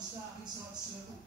Start starting side circle.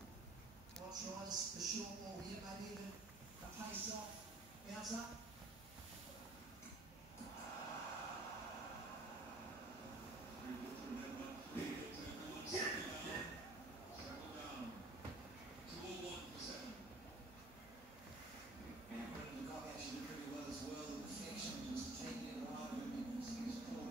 White tries the short ball here, maybe even a pace off. Bounce up.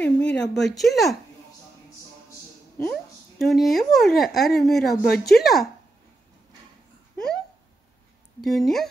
अरे मेरा बच्चिला हम्म? दुनिया ये बोल रहा है, अरे मेरा बच्चिला हम्म? दुनिया?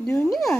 दुनिया?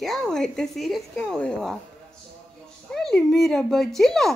क्या हुआ? इतने सीरियस क्या हुए हो आप? अरे मेरा बच्चिला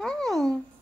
हाँ।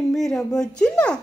मेरा बच्चूला?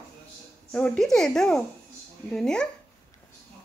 रोटी दे दो। दुनिया,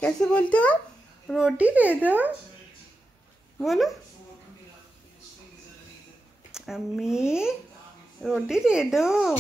कैसे बोलते हो आप? रोटी दे दो। बोलो। अम्मी, रोटी दे दो।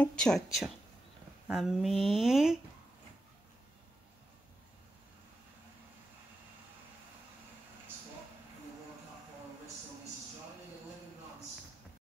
अच्छा अच्छा। अम्मी